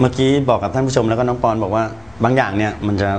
เมื่อกี้บอกกับท่านผู้ชมแล้วก็น้องปอนบอกว่าบางอย่างเนี่ยมันจะ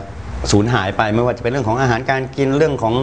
สูญหายไปไม่ว่าจะเป็นเรื่องของอาหารการกินเรื่องของ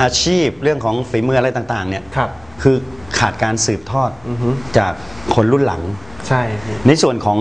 อาชีพ เรื่องของฝีมืออะไรต่างๆเนี่ยครับคือขาดการสืบทอดอือฮึจากคนรุ่นหลัง ใช่พี่ ในส่วนของ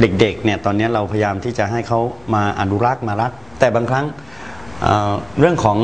เด็กๆเนี่ยตอนนี้เราพยายามที่จะให้เขามาอนุรักษ์มารัก แต่บางครั้งเอ่อเรื่องของ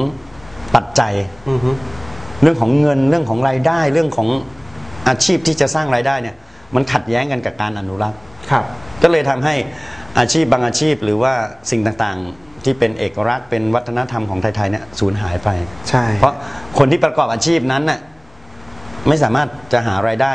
ปัจจัย อือฮึ เรื่องของเงินเรื่องของรายได้เรื่องของอาชีพที่จะสร้างรายได้เนี่ยมันขัดแย้งกันกับการอนุรักษ์ ครับก็เลยทำให้อาชีพบางอาชีพหรือว่าสิ่งต่างๆ ที่เป็นเอกลักษณ์เป็นวัฒนธรรมของไทยๆเนี่ยสูญหายไป ใช่ เพราะคนที่ประกอบอาชีพนั้นน่ะไม่สามารถจะหารายได้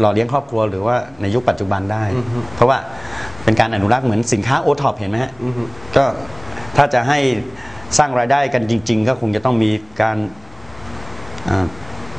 หล่อเลี้ยงครอบครัวหรือว่าในยุคปัจจุบันได้ เพราะว่าเป็นการอนุรักษ์เหมือนสินค้าโอท็อปเห็นไหมฮะอือฮึก็ถ้าจะให้สร้างรายได้กันจริง ๆ ก็คงจะต้องมีการ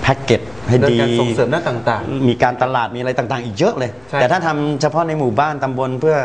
แพ็กเกจ ให้เรื่องดีการส่งเสริมด้านต่างมีการตลาดมีอะไรต่างๆ อีกเยอะเลยใช่แต่ถ้าทำเฉพาะในหมู่บ้านตำบลเพื่อ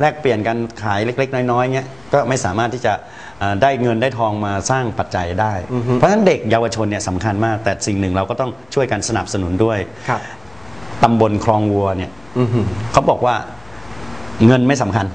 แลกเปลี่ยนกันขายเล็ก ๆ น้อยๆเงี้ยก็ไม่สามารถที่จะเอ่อได้เงินได้ทองมาสร้างปัจจัยได้ เพราะฉะนั้นเด็กเยาวชนเนี่ยสำคัญมาก แต่สิ่งหนึ่งเราก็ต้องช่วยกันสนับสนุนด้วยๆครับตำบลคลองวัวเนี่ยอือฮึเขาบอกว่าเงินไม่สำคัญ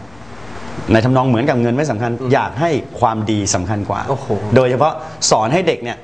ในทำนองเหมือนกับเงินไม่สำคัญ อยากให้ความดีสำคัญกว่าโอ้โหโดยเฉพาะสอนให้เด็กเนี่ย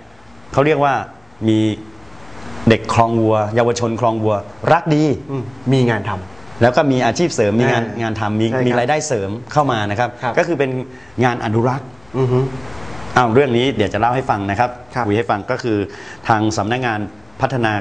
เขาเรียกว่ามี เด็กคลองวัว เยาวชนคลองวัว รักดีอืมมีงานทำ แล้วก็มีอาชีพเสริมมีงานอ่างานทำมีใช่ครับมีรายได้เสริมเข้ามานะครับ ครับ ก็คือเป็นงานอนุรักษ์ อือฮึ อ้าวเรื่องนี้เดี๋ยวจะเล่าให้ฟังนะครับครับคุยให้ฟังก็คือทางสำนักงานพัฒนา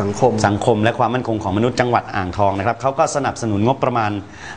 สังคม สังคมและความมั่นคงของมนุษย์จังหวัดอ่างทองนะครับเขาก็สนับสนุนงบประมาณ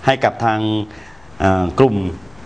ให้กับทางเอ่อกลุ่ม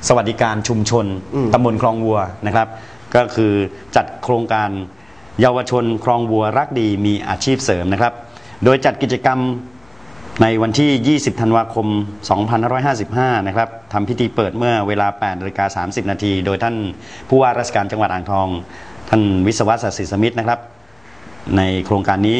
สวัสดิการชุมชนอืม ตำบลคลองวัวนะครับ ก็คือจัดโครงการ เยาวชนคลองวัวรักดีมีอาชีพเสริมนะครับ โดยจัดกิจกรรมในวันที่ 20 ธันวาคม 2555 นะครับทำพิธีเปิดเมื่อเวลา8นาฬิกา30 นาที โดยท่านผู้ว่าราชการจังหวัดอ่างทอง ท่านวิศวัตศศิษย์สมิทธิ์นะครับ ในโครงการนี้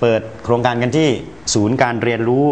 เปิดโครงการกันที่ศูนย์การเรียนรู้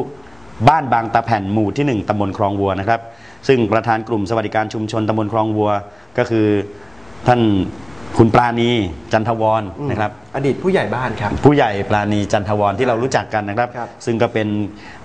บ้านบางตะแผ่นหมู่ที่ 1ตำบลคลองวัวนะครับ ซึ่งประธานกลุ่มสวัสดิการชุมชนตำบลคลองวัว ก็คือท่าน คุณปราณีจันทวรนะครับ อดีตผู้ใหญ่บ้านครับ ผู้ใหญ่ปราณีจันทวรที่เรารู้จักกันนะครับ ครับซึ่งก็เป็น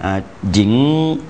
อ่าหญิง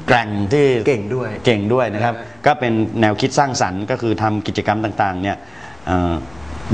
แกร่งที่เก่งด้วยเก่งด้วยนะครับ นะฮะก็เป็นแนวคิดสร้างสรรค์ก็คือทำกิจกรรมต่างๆเนี่ยเอ่อ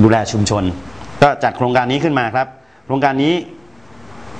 ดูแลชุมชน ก็จัดโครงการนี้ขึ้นมาครับ โครงการนี้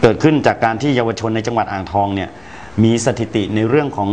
เกิดขึ้นจากการที่เยาวชนในจังหวัดอ่างทองเนี่ยมีสถิติในเรื่องของ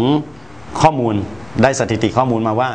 ข้อมูลได้สถิติข้อมูลมาว่า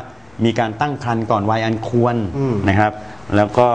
มีการตั้งครรภ์ก่อนวัยอันควรอืม นะครับ แล้วก็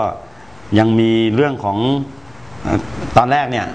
ยังมีเรื่องของเอ่อตอนแรกเนี่ย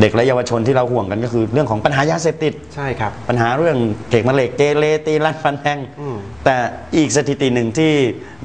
เด็กและเยาวชนที่เราห่วงกันก็คือ เรื่องของปัญหายาเสพติดใช่ครับ ปัญหาเรื่องเด็กมาเหล็กเกเรตีรันฟันแทงอืมแต่อีกสถิติหนึ่งที่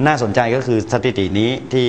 น่าสนใจก็คือสถิตินี้ที่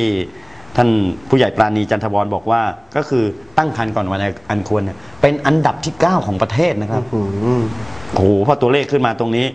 ท่านผู้ใหญ่ปราณีจันทวรบอกว่าก็คือตั้งครรภ์ก่อนวันอันควรเนี่ยเป็นอันดับที่ 9 ของประเทศนะครับอืมโอ้โหพอตัวเลขขึ้นมาตรงนี้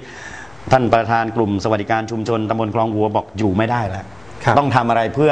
ท่านประธานกลุ่มสวัสดิการชุมชนตำบลคลองวัวบอกอยู่ไม่ได้แล้ว ครับ ต้องทำอะไรเพื่อ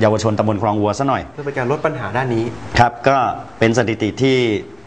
เยาวชนตำบลคลองวัวซะหน่อย เพื่อเป็นการลดปัญหาด้านนี้ ครับก็เป็นสถิติที่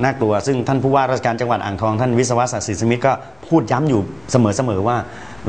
น่ากลัว ซึ่งท่านผู้ว่าราชการจังหวัดอ่างทองท่านวิศวศักดิ์ศรีสมิทธิ์ก็พูดย้ำอยู่เสมอๆว่า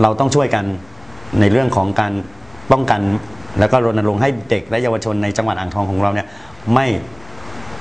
เราต้องช่วยกันในเรื่องของการป้องกัน แล้วก็รณรงค์ให้เด็กและเยาวชนในจังหวัดอ่างทองของเราเนี่ยไม่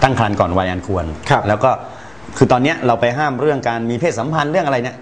ตั้งครรภ์ก่อนวัยอันควร ครับ แล้วก็คือตอนเนี้ยเราไปห้ามเรื่องการมีเพศสัมพันธ์เรื่องอะไรเนี่ย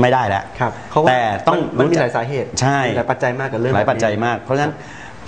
ไม่ได้แล้วครับเขาว่าแต่ต้องมันมันมีรู้จักหลายสาเหตุใช่มีหลายปัจจัยมากกับเรื่องหลายปัจจัยแบบนี้มาก เพราะฉะนั้น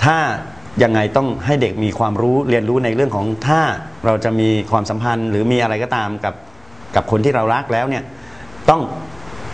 ถ้ายังไงต้องให้เด็กมีความรู้เรียนรู้ในเรื่องของถ้าเราจะมีความสัมพันธ์ หรือมีอะไรก็ตามกับกับคนที่เรารักแล้วเนี่ยต้อง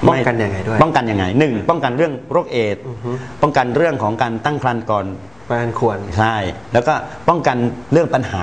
ป้องกันยังไงด้วยป้องกันยังไงหนึ่งป้องกันเรื่องโรคเอดส์อือฮึป้องกันเรื่องของการตั้งครรภ์ก่อนประมาณควรใช่แล้วก็ป้องกันเรื่องปัญหา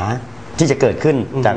ที่จะเกิดขึ้นอือฮึจาก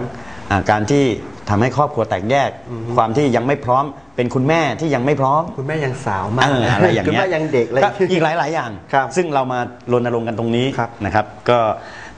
อ่าการที่ทำให้ครอบครัวแตกแยก ความที่ยังไม่พร้อม เป็นคุณแม่ที่ยังไม่พร้อม คุณแม่ยังสาวมากเอออะไรอย่างคุณเงี้ยแม่ยังเด็กอะไรก็อีกหลายหลาย ๆ อย่าง ครับ ซึ่งเรามารณรงค์กันตรงนี้ครับ นะครับ ก็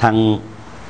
ทาง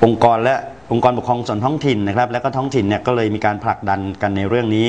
องค์กรและองค์กรปกครองส่วนท้องถิ่นนะครับ แล้วก็ท้องถิ่นเนี่ยก็เลยมีการผลักดันกันในเรื่องนี้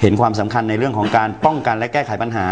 เห็นความสำคัญในเรื่องของการป้องกันและแก้ไขปัญหา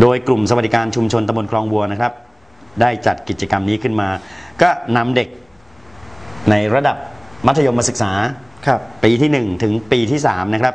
โดยกลุ่มสวัสดิการชุมชนตำบลคลองบัวนะครับ ได้จัดกิจกรรมนี้ขึ้นมา ก็นำเด็กในระดับมัธยมศึกษา ครับ ปีที่ 1 ถึงปีที่3นะครับ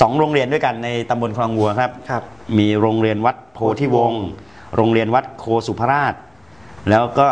สองโรงเรียนด้วยกันในตำบลคลองวัวครับ ครับ มีโรงเรียนวัดโพธิวงศ์โรงเรียนวัดโคสุภราช แล้วก็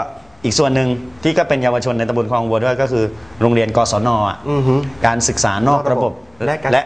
อีกส่วนหนึ่งที่ก็เป็นเยาวชนในตำบลคลองวัวด้วยก็คือ โรงเรียนกศนอะอือฮึการศึกษานอกระบบและการและ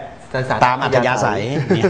สารตามอัธยาศัยเนี่ย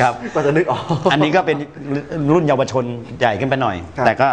ครับ ก็จะนึกออก อันนี้ก็เป็นรุ่นเยาวชนใหญ่ขึ้นไปหน่อย ครับ แต่ก็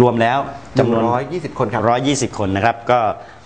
รวมแล้วจำนวนร้อยยี่สิบคนครับร้อยยี่สิบคนนะครับ ก็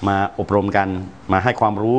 มาอบรมกันมาให้ความรู้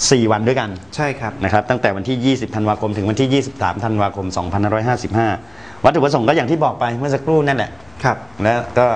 4 วันด้วยกันใช่ครับนะครับตั้งแต่วันที่ 20 ธันวาคม ถึงวันที่ 23 ธันวาคม 2555 วัตถุประสงค์ก็อย่างที่บอกไปเมื่อสักครู่นั่นแหละครับ แล้วก็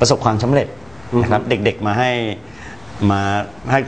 ประสบความสำเร็จนะครับอือฮึเด็กๆมาให้มาให้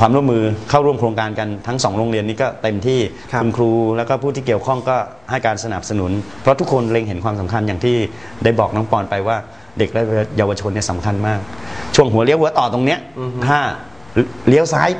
ความร่วมมือเข้าร่วมโครงการกันทั้งสองโรงเรียนนี้ก็เต็มที่ครับณครูแล้วก็ผู้ที่เกี่ยวข้องก็ให้การสนับสนุน เพราะทุกคนเล็งเห็นความสำคัญอย่างที่ได้บอกน้องปอนไปว่าเด็กและเยาวชนเนี่ยสำคัญมาก ช่วงหัวเลี้ยวหัวต่อตรงเนี้ยอือฮึถ้าเลี้ยวซ้าย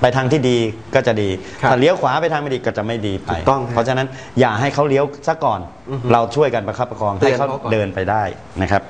ไปทางที่ดีก็จะดีครับถ้าเลี้ยวขวาไปทางไม่ดีก็จะไม่ดีไป ถูกต้องครับเพราะฉะนั้นอย่าให้เขาเลี้ยวซะก่อน อือฮึเราช่วยกันประคับประคองเตืให้อนเขาเขาก่อน เดินไปได้นะครับ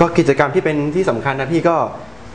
ก็กิจกรรมที่เป็นที่สำคัญนะพี่ก็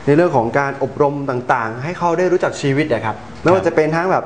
ในเรื่องของการอบรมต่างๆ ให้เขาได้รู้จักชีวิตนะครับไม่ว่าจะเป็นทั้งแบบ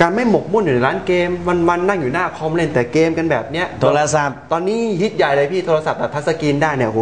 การไม่หมกมุ่นอยู่ในร้านเกม วันๆนั่งอยู่หน้าคอมเล่นแต่เกมกันแบบเนี้ยโทรศัพท์ ตอนนี้ฮิตใหญ่เลยพี่โทรศัพท์แบบทัชสกรีนได้เนี่ยโอ้โห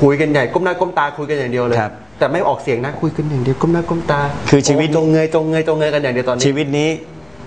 คุยกันใหญ่ก้มหน้าก้มตาคุยกันอย่างเดียวเลย ครับ แต่ไม่ออกเสียงนะคุยกันอย่างเดียวก้มหน้าก้มตาคือชีวิตโจงเงยจงเงยจงเงยกันอย่างเดียวตอนนี้ชีวิตนี้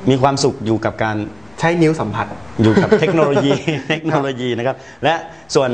มีความสุขอยู่กับการใช้นิ้วสัมผัส อยู่กับเทคโนโลยี เทคโนโลยีนะครับ และส่วน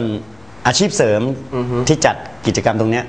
อาชีพเสริมอือฮึที่จัดกิจกรรมตรงเนี้ย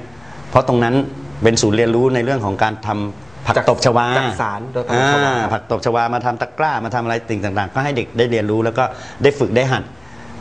เพราะตรงนั้นเป็นศูนย์เรียนรู้ในเรื่องของการทำผักจากตบชวาจากสารโดยผักตบชวา อ่ผักตบชวามาทำตะกร้ามาทำอะไรสิ่งต่างๆ ก็ให้เด็กได้เรียนรู้แล้วก็ได้ฝึกได้หัด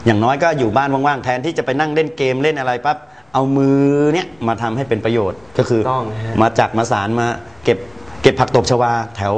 อย่างน้อยก็อยู่บ้านว่างๆแทนที่จะไปนั่งเล่นเกมเล่นอะไรปั๊บ เอามือเนี้ยมาทำให้เป็นประโยชน์ก็คือต้องฮะมาจากมาสารมาเก็บเก็บผักตบชวาแถว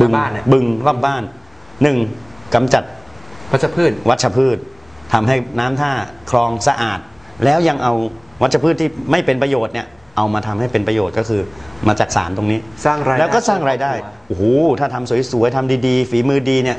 บึงหน้าบ้านเนี่ยบึงรอบบ้านหนึ่งกำจัดวัชพืชวัชพืชทำให้น้ำท่าคลองสะอาด แล้วยังเอาวัชพืชที่ไม่เป็นประโยชน์เนี่ยเอามาทำให้เป็นประโยชน์ก็คือ มาจากสารตรงนี้ สร้างรายได้แล้วก็สร้างรายได้โอ้โหถ้าทำสวยๆทำดีๆ ฝีมือดีเนี่ย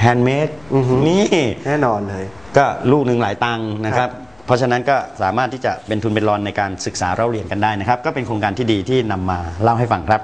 แฮนด์เมดอือฮึนี่แน่นอนเลย ก็ลูกหนึ่งหลายตังค์นะคครัรับบ เพราะฉะนั้นก็สามารถที่จะเป็นทุนเป็นรอนในการศึกษาเราเรียนกันได้นะครับ ก็เป็นโครงการที่ดีที่นำมาเล่าให้ฟังครับ